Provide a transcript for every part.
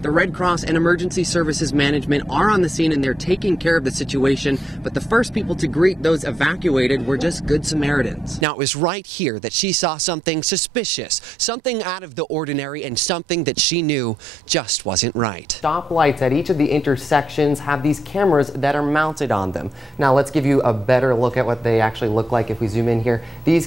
The Red Cross and Emergency Services Management are on the scene and they're taking care of the situation, but the first people to greet those evacuated were just Good Samaritans. Now, it was right here that she saw something suspicious, something out of the ordinary, and something that she knew just wasn't right. Stoplights at each of the intersections have these cameras that are mounted on them. Now, let's give you a better look at what they actually look like if we zoom in here. These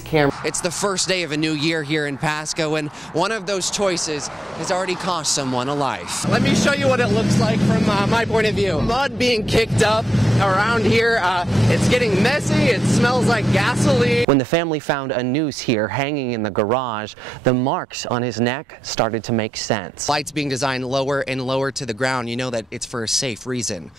cameras. It's the first day of a new year here in Pasco, and one of those choices has already cost someone a life. Let me show you what it looks like from uh, my point of view. Mud being kicked up around here. Uh, it's getting messy. It smells like gasoline. When the family found a noose here hanging in the garage, the marks on his neck started to make sense. Lights being designed lower and lower to the ground, you know that it's for a safe reason.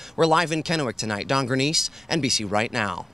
We're live in Kennewick tonight. Don Granese, NBC Right Now.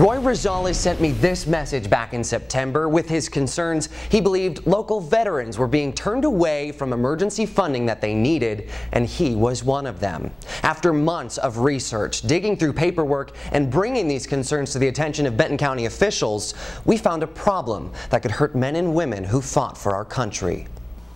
Roy Rosales sent me this message back in September with his concerns. He believed local veterans were being turned away from emergency funding that they needed, and he was one of them. After months of research, digging through paperwork, and bringing these concerns to the attention of Benton County officials, we found a problem that could hurt men and women who fought for our country.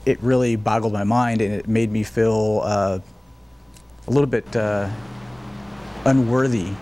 It really boggled my mind, and it made me feel uh, a little bit uh, unworthy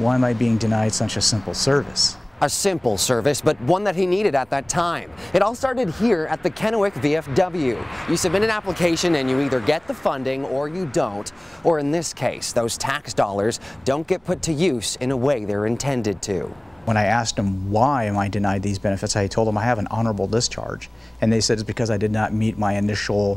why am I being denied such a simple service? A simple service, but one that he needed at that time. It all started here at the Kennewick VFW. You submit an application and you either get the funding or you don't. Or in this case, those tax dollars don't get put to use in a way they're intended to. When I asked them why am I denied these benefits, I told them I have an honorable discharge. And they said it's because I did not meet my initial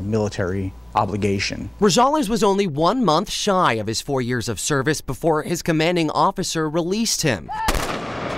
military obligation. Rosales was only one month shy of his four years of service before his commanding officer released him.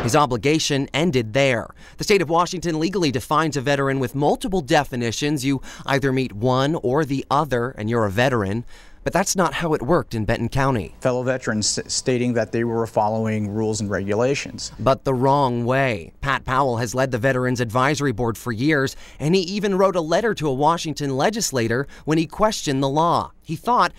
His obligation ended there. The state of Washington legally defines a veteran with multiple definitions. You either meet one or the other, and you're a veteran. But that's not how it worked in Benton County. Fellow veterans stating that they were following rules and regulations. But the wrong way. Pat Powell has led the Veterans Advisory Board for years, and he even wrote a letter to a Washington legislator when he questioned the law. He thought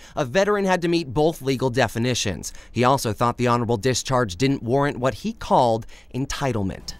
a veteran had to meet both legal definitions. He also thought the honorable discharge didn't warrant what he called entitlement.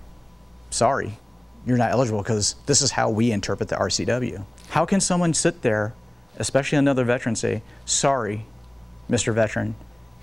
Sorry, you're not eligible because this is how we interpret the RCW. How can someone sit there especially another veteran, say, sorry, Mr. Veteran,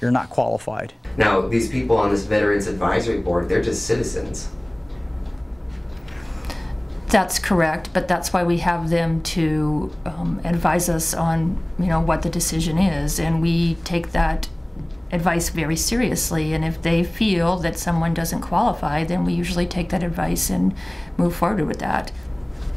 you're not qualified. Now, these people on this Veterans Advisory Board, they're just citizens. That's correct, but that's why we have them to um, advise us on, you know, what the decision is, and we take that advice very seriously. And if they feel that someone doesn't qualify, then we usually take that advice and move forward with that.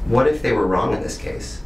What if they were wrong in this case?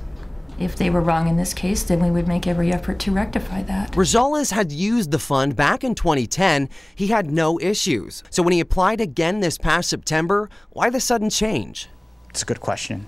If they were wrong in this case, then we would make every effort to rectify that. Rosales had used the fund back in 2010. He had no issues. So when he applied again this past September, why the sudden change? It's a good question.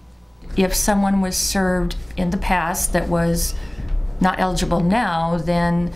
If someone was served in the past that was not eligible now, then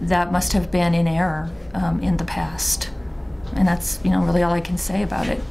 that must have been in error um, in the past. And that's, you know, really all I can say about it.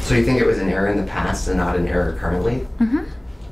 So you think it was an error in the past and not an error currently? Mm-hmm.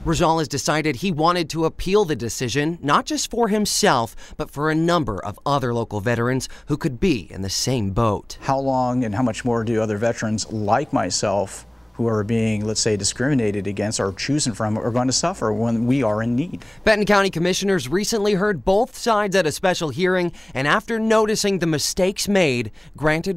Rosales decided he wanted to appeal the decision, not just for himself, but for a number of other local veterans who could be in the same boat. How long and how much more do other veterans like myself who are being, let's say, discriminated against or chosen from are going to suffer when we are in need. Benton County commissioners recently heard both sides at a special hearing and after noticing the mistakes made, granted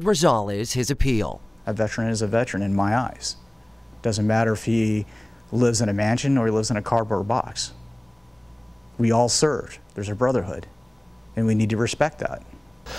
Rosales his appeal. A veteran is a veteran in my eyes. Doesn't matter if he lives in a mansion or he lives in a cardboard box. We all served. There's a brotherhood, and we need to respect that.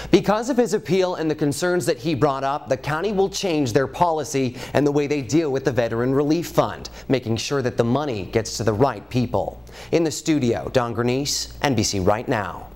Because of his appeal and the concerns that he brought up, the county will change their policy and the way they deal with the Veteran Relief Fund, making sure that the money gets to the right people. In the studio, Don Granese, NBC Right Now.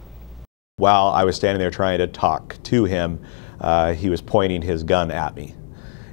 While I was standing there trying to talk to him, uh, he was pointing his gun at me,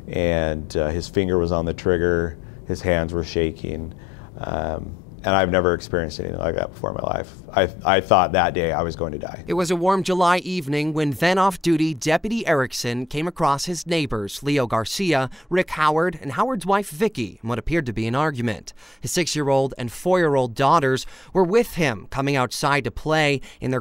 and uh, his finger was on the trigger his hands were shaking. Um, and I've never experienced anything like that before in my life. I, I thought that day I was going to die. It was a warm July evening when then off duty Deputy Erickson came across his neighbors, Leo Garcia, Rick Howard, and Howard's wife Vicky, in what appeared to be an argument. His six year old and four year old daughters were with him, coming outside to play in their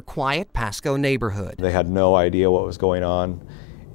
quiet Pasco neighborhood. They had no idea what was going on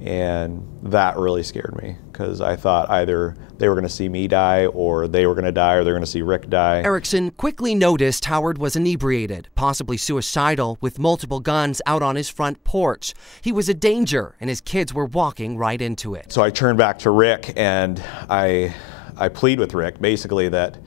And that really scared me because I thought either they were going to see me die or they were going to die or they're going to see Rick die. Erickson quickly noticed Howard was inebriated, possibly suicidal, with multiple guns out on his front porch. He was a danger and his kids were walking right into it. So I turned back to Rick and I, I plead with Rick basically that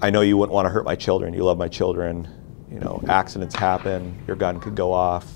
I know you wouldn't want to hurt my children. You love my children. You know, accidents happen, your gun could go off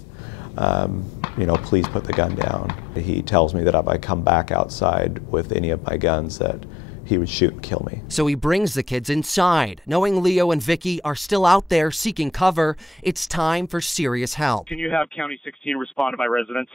um, you know, please put the gun down. He tells me that if I come back outside with any of my guns, that he would shoot and kill me. So he brings the kids inside. Knowing Leo and Vicky are still out there seeking cover, it's time for serious help. Can you have County 16 respond to my residence?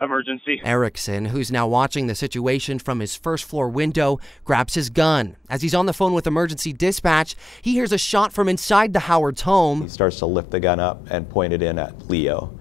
Emergency. Erickson, who's now watching the situation from his first floor window, grabs his gun. As he's on the phone with emergency dispatch, he hears a shot from inside the Howard's home. He starts to lift the gun up and point it in at Leo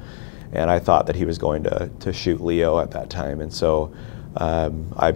and I thought that he was going to, to shoot Leo at that time. And so um, I,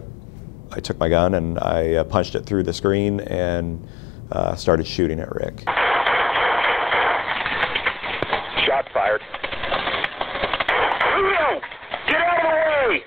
I took my gun and I uh, punched it through the screen and uh, started shooting at Rick. Shot fired. Leo, get out of the way!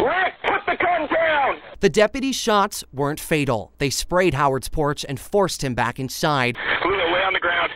Rick, put the gun down! The deputy's shots weren't fatal. They sprayed Howard's porch and forced him back inside. Leo, lay on the ground.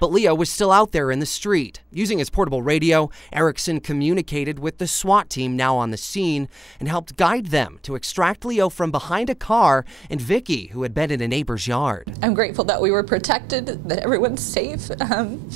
But Leo was still out there in the street. Using his portable radio, Erickson communicated with the SWAT team now on the scene and helped guide them to extract Leo from behind a car and Vicky, who had been in a neighbor's yard. I'm grateful that we were protected, that everyone's safe. Um,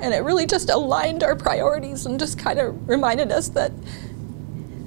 and it really just aligned our priorities and just kind of reminded us that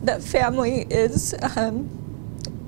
that family is um,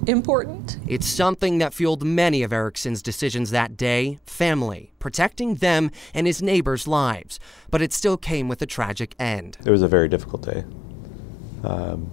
important. It's something that fueled many of Erickson's decisions that day family, protecting them and his neighbors' lives. But it still came with a tragic end. It was a very difficult day. Um,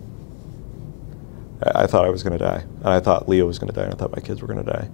I, I thought I was going to die, and I thought Leo was going to die, and I thought my kids were going to die.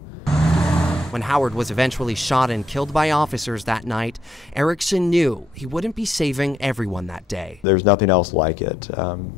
When Howard was eventually shot and killed by officers that night, Erickson knew he wouldn't be saving everyone that day. There's nothing else like it um,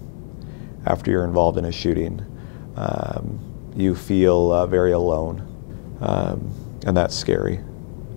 after you're involved in a shooting. Um, you feel uh, very alone, um, and that's scary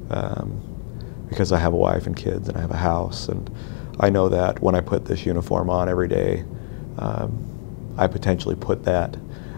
um, because I have a wife and kids and I have a house, and I know that when I put this uniform on every day, um, I potentially put that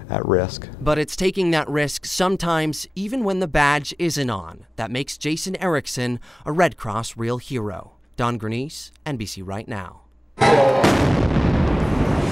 at risk. But it's taking that risk sometimes, even when the badge isn't on, that makes Jason Erickson a Red Cross real hero. Don Granese, NBC Right Now.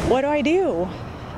What do I do?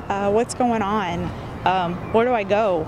Uh, what's going on? Um, where do I go?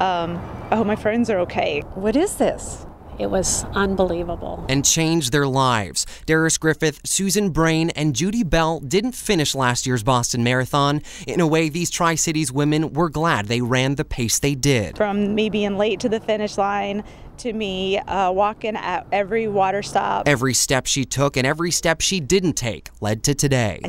Um, I hope my friends are okay. What is this? It was unbelievable. And changed their lives. Darius Griffith, Susan Brain, and Judy Bell didn't finish last year's Boston Marathon. In a way, these Tri Cities women were glad they ran the pace they did. From me being late to the finish line to me uh, walking at every water stop. Every step she took and every step she didn't take led to today. I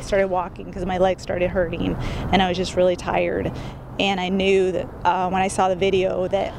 started walking because my legs started hurting and I was just really tired. And I knew that uh, when I saw the video that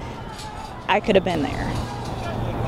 I could have been there.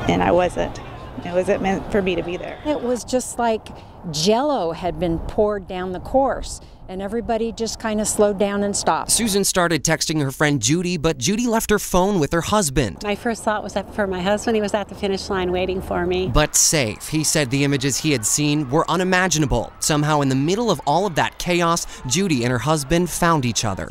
And I wasn't. It wasn't meant for me to be there. It was just like jello had been poured down the course and everybody just kind of slowed down and stopped. Susan started texting her friend Judy, but Judy left her phone with her husband. My first thought was that for my husband. He was at the finish line waiting for me. But safe. He said the images he had seen were unimaginable. Somehow, in the middle of all of that chaos, Judy and her husband found each other.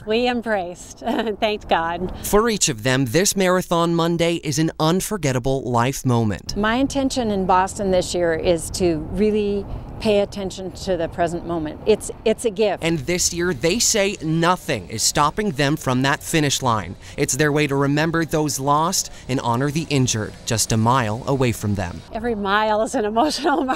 We embraced. Thank God. For each of them, this Marathon Monday is an unforgettable life moment. My intention in Boston this year is to really pay attention to the present moment. It's it's a gift. And this year they say nothing is stopping them from that finish line. It's their way to remember those lost and honor the injured just a mile away from them. Every mile is an emotional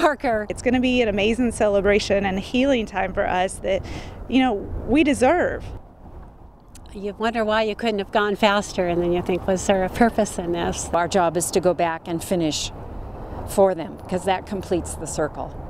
marker. It's going to be an amazing celebration and healing time for us that you know we deserve. You wonder why you couldn't have gone faster and then you think was there a purpose in this? Our job is to go back and finish for them because that completes the circle.